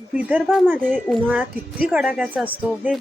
विदर्भामध्ये उन्हाळा किती कडाक्याचा असतो हे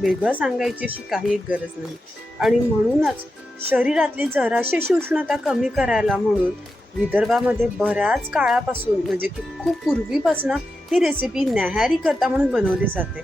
वेगळं सांगायची अशी काही एक गरज नाही. आणि म्हणूनच शरीरातली जराशी उष्णता कमी करायला म्हणून विदर्भामध्ये बऱ्याच काळापासून म्हणजे की खूप पूर्वीपासून ही रेसिपी न्याहारी करता म्हणून बनवली जाते.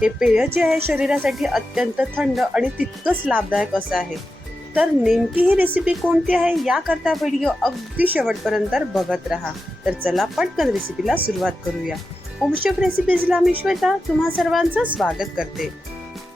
हे पेय जे आहे शरीरासाठी अत्यंत थंड आणि तितकंच लाभदायक असं आहे. तर नेमकी ही रेसिपी कोणती आहे याकरता व्हिडिओ अगदी शेवटपर्यंत बघत राहा. तर चला पटकन रेसिपीला सुरुवात करूया. होमशेफ रेसिपीजला मी श्वेता तुम्हा सर्वांचं स्वागत करते.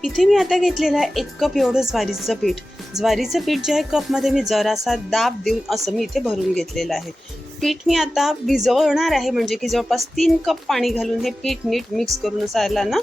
इथे मी आता घेतलेलं आहे एक कप एवढं ज्वारीचं पीठ. ज्वारीचं पीठ जे आहे कपमध्ये मी जरासा दाब देऊन असं मी इथे भरून घेतलेलं आहे. पीठ मी आता भिजवणार आहे म्हणजे की जवळपास तीन कप पाणी घालून हे पीठ नीट मिक्स करून असायला ना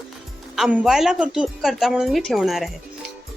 आंबायला करतो करता म्हणून मी ठेवणार आहे.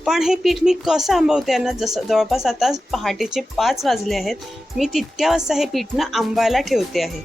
पण हे पीठ मी कसं आंबवते ना जसं जवळपास आता पहाटेचे पाच वाजले आहेत मी तितक्या वाजता हे पीठ ना आंबायला ठेवते आहे.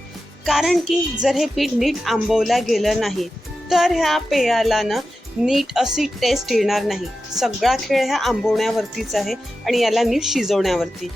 कारण की जर हे पीठ नीट आंबवलं गेलं नाही तर ह्या पेयाला ना नीट अशी टेस्ट येणार नाही. सगळा खेळ ह्या आंबवण्यावरतीच आहे आणि याला नीट शिजवण्यावरती.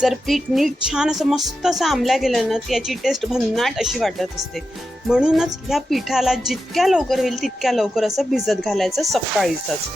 जर पीठ नीट छान असं मस्त असं आंबल्या गेलं ना त्याची टेस्ट भन्नाट अशी वाटत असते. म्हणूनच ह्या पिठाला जितक्या लवकर होईल तितक्या लवकर असं भिजत घालायचं सकाळीचंच.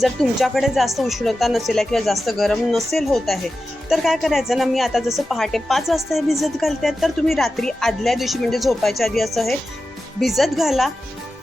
जर तुमच्याकडे जास्त उष्णता नसेल किंवा जास्त गरम नसेल होत आहे तर काय करायचं ना मी आता जसं पहाटे पाच वाजता हे भिजत घालते तर तुम्ही रात्री आदल्या दिवशी म्हणजे झोपायच्या आधी असं हे भिजत घाला.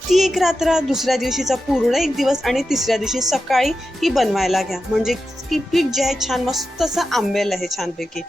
ती एक रात्र दुसऱ्या दिवशीचा पूर्ण एक दिवस आणि तिसऱ्या दिवशी सकाळी ही बनवायला घ्या. म्हणजे की पीठ जे आहे छान मस्त असं आंबेल आहे छानपैकी.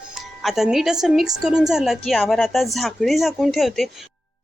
आता नीट असं मिक्स करून झालं की यावर आता झाकणी झाकून ठेवते.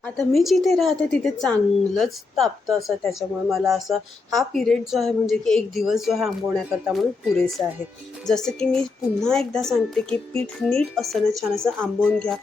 आता मी जिथे राहते तिथे चांगलंच तापतं असं त्याच्यामुळे मला असं हा पिरियड जो आहे म्हणजे की एक दिवस जो आहे आंबवण्याकरता म्हणून पुरेसा आहे. जसं की मी पुन्हा एकदा सांगते की पीठ नीट असं ना छान असं आंबवून घ्या.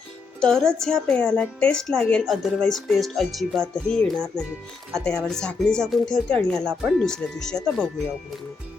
तरच ह्या पेयाला टेस्ट लागेल अदरवाईज टेस्ट अजिबातही येणार नाही. आता यावर झाकणी झाकून ठेवते आणि याला आपण दुसऱ्या दिवशी आता बघूया उघडून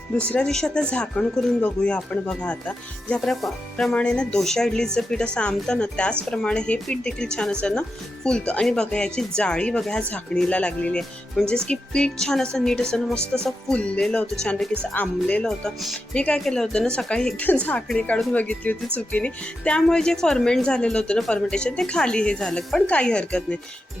दुसऱ्या दिवशी आता झाकण करून बघूया आपण. बघा आता ज्या प्र प्रमाणे ना दोशा इडलीचं पीठ असं आमतं ना त्याचप्रमाणे हे पीठ देखील छान असं ना फुलतं. आणि बघा याची जाळी बघा ह्या झाकणीला लागलेली आहे. म्हणजेच की पीठ छान असं नीट असं ना मस्त असं फुललेलं होतं छानपैकी असं आंबलेलं होतं. हे काय केलं होतं ना सकाळी एकदा झाकणी काढून बघितली होती चुकीने. त्यामुळे जे फर्मेंट झालेलं होतं ना फर्मेंटेशन ते खाली हे झालं. पण काही हरकत नाही.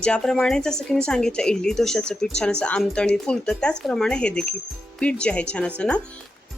ज्याप्रमाणे जसं की मी सांगितलं इडली डोशाचं पीठ छान असं आमतं आणि फुलतं त्याचप्रमाणे हे देखील पीठ जे आहे छान असं ना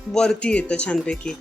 वरती येतं छानपैकी.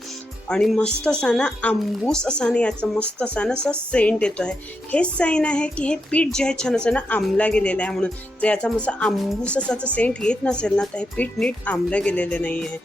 आणि मस्त असा ना आंबूस असा ना याचं मस्त असा ना असं सेंट येतो आहे. हेच साईन आहे की हे पीठ जे आहे छान असं ना आंबला गेलेलं आहे म्हणून. जर याचा मस्त आंबूस असाचं सेंट येत नसेल ना तर हे पीठ नीट आंबलं गेलेलं नाही आहे.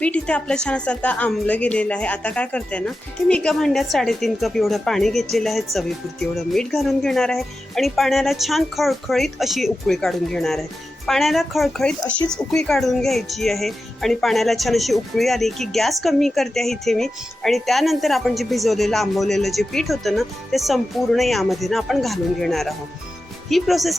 पीठ इथे आपलं छान असं आता आंबलं गेलेलं आहे. आता काय करते ना इथे मी एका भांड्यात साडेतीन कप एवढं पाणी घेतलेलं आहे. चवीपुरती एवढं मीठ घालून घेणार आहे. आणि पाण्याला छान खळखळीत अशी उकळी काढून घेणार आहे. पाण्याला खळखळीत अशीच उकळी काढून घ्यायची आहे. आणि पाण्याला छान अशी उकळी आली की गॅस कमी करते आहे इथे मी. आणि त्यानंतर आपण जे भिजवलेलं आंबवलेलं जे पीठ होतं ना ते संपूर्ण यामध्ये ना आपण घालून घेणार आहोत. ही प्रोसेस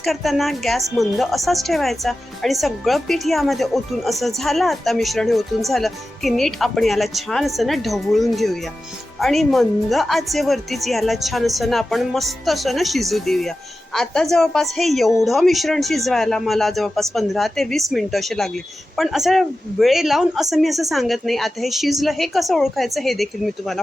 करताना गॅस मंद असाच ठेवायचा आणि सगळं पीठ यामध्ये ओतून असं झालं आता मिश्रण हे ओतून झालं की नीट आपण याला छान असं ना ढवळून घेऊया. आणि मंद आचेवरतीच याला छान असं ना आपण मस्त असं ना शिजू देऊया. आता जवळपास हे एवढं मिश्रण शिजवायला मला जवळपास पंधरा ते वीस मिनटं असे लागले. पण असं वेळ लावून असं मी असं सांगत नाही. आता हे शिजलं हे कसं ओळखायचं हे देखील मी तुम्हाला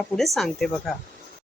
पुढे सांगते बघा.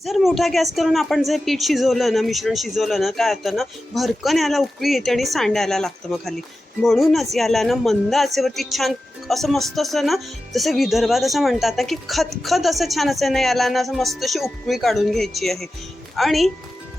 जर मोठा गॅस करून आपण जर पीठ शिजवलं ना मिश्रण शिजवलं ना काय होतं ना भरकन याला उकळी येते आणि सांडायला लागतं मग खाली. म्हणूनच याला ना मंद आचेवरती छान असं मस्त असं ना जसं विदर्भात असं म्हणतात ना की खतखत असं छान असं ना याला ना असं मस्त अशी उकळी काढून घ्यायची आहे. आणि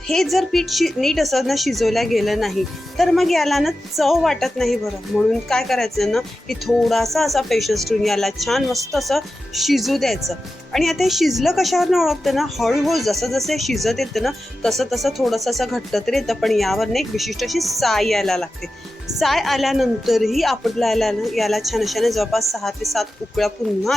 हे जर पीठ शि नीट असं ना शिजवल्या गेलं नाही तर मग याला ना चव वाटत नाही बरं. म्हणून काय करायचं ना की थोडासा असा पेशन्स ठेवून याला छान मस्त असं शिजू द्यायचं. आणि आता हे शिजलं कशावरनं ओळखतं ना हळूहळू जसं जसं हे शिजत येतं ना तसं तसं थोडंसं असं घट्ट तर येतं पण यावरनं एक विशिष्ट अशी साय यायला लागते. साय आल्यानंतरही आपल्याला याला छान अशाने जवळपास सहा ते सात उकळ्या पुन्हा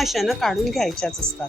अशानं काढून घ्यायच्याच असतात.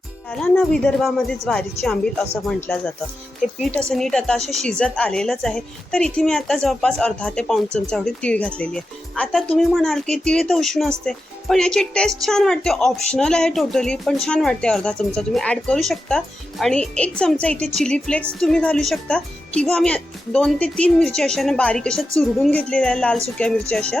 त्याला ना विदर्भामध्ये ज्वारीची आंबील असं म्हटलं जातं. हे पीठ असं नीट आता असं शिजत आलेलंच आहे. तर इथे मी आता जवळपास अर्धा ते पाऊण चमचा एवढी तीळ घातलेली आहे. आता तुम्ही म्हणाल की तीळ तर उष्ण असते. पण याची टेस्ट छान वाटते. ऑप्शनल आहे टोटली पण छान वाटते. अर्धा चमचा तुम्ही ॲड करू शकता. आणि एक चमचा इथे चिली फ्लेक्स तुम्ही घालू शकता. किंवा मी दोन ते तीन मिरच्या अशा ना बारीक अशा चुरडून घेतलेल्या आहे लाल सुक्या मिरच्या अशा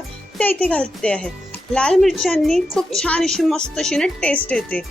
त्या इथे घालते आहे. लाल मिरच्यांनी खूप छान अशी मस्त अशी ना टेस्ट येते.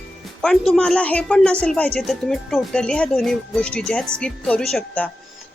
पण तुम्हाला हे पण नसेल पाहिजे तर तुम्ही टोटली ह्या दोन्ही गोष्टी ज्या आहेत स्किप करू शकता.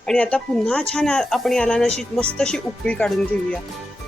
आणि आता पुन्हा छान आपण याला ना अशी मस्त अशी उकळी काढून घेऊया.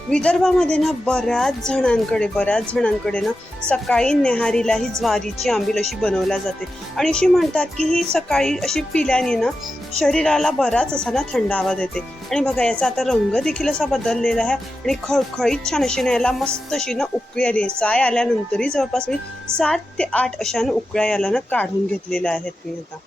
विदर्भामध्ये ना बऱ्याच जणांकडे बऱ्याच जणांकडे ना सकाळी नेहारीला ही ज्वारीची आंबील अशी बनवल्या जाते. आणि अशी म्हणतात की ही सकाळी अशी पिल्याने ना शरीराला बराच असा ना थंडावा देते आणि बघा याचा आता रंग देखील असा बदललेला आहे आणि खळखळीत छान अशी ना याला मस्त अशी ना उकळी आली साय आल्यानंतरही जवळपास मी सात ते आठ अशा ना उकळ्या याला ना काढून घेतलेल्या आहेत मी आता.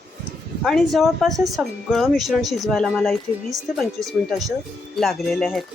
आणि जवळपास हे सगळं मिश्रण शिजवायला मला इथे वीस ते पंचवीस मिनटं असं लागलेले आहेत.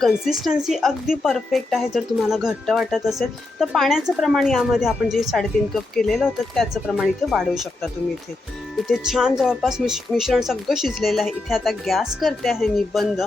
कन्सिस्टन्सी अगदी परफेक्ट आहे. जर तुम्हाला घट्ट वाटत असेल तर पाण्याचं प्रमाण यामध्ये आपण जे साडेतीन कप केलेलं होतं त्याचं प्रमाण इथे वाढवू शकता तुम्ही इथे. इथे छान जवळपास मिश मिश्रण सगळं शिजलेलं आहे. इथे आता गॅस करते आहे मी बंद.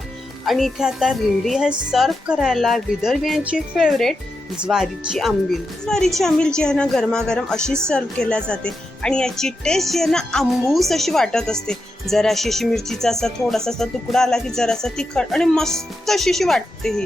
आणि इथे आता रेडी आहे सर्व करायला. विदर्भियांची फेवरेट ज्वारीची आंबील. ज्वारीची आंबील जी आहे ना गरमागरम अशीच सर्व केल्या जाते. आणि याची टेस्ट जी आहे ना आंबूस अशी वाटत असते. जराशी अशी मिरचीचा असा थोडासा असा तुकडा आला की जरासा तिखट आणि मस्त अशी अशी वाटते ही.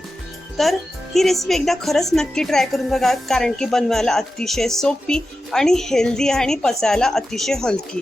तर ही रेसिपी एकदा खरंच नक्की ट्राय करून बघा कारण की बनवायला अतिशय सोपी आणि हेल्दी आणि पचायला अतिशय हलकी.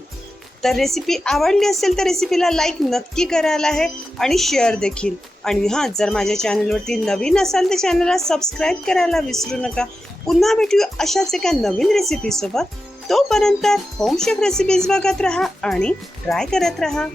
तर रेसिपी आवडली असेल तर रेसिपीला लाईक नक्की करायला आहे आणि शेअर देखील. आणि हां जर माझ्या चॅनलवरती नवीन असाल तर चॅनलला सबस्क्राईब करायला विसरू नका. पुन्हा भेटूया अशाच एका नवीन रेसिपीसोबत तोपर्यंत होम शेफ रेसिपीज बघत राहा आणि ट्राय करत राहा.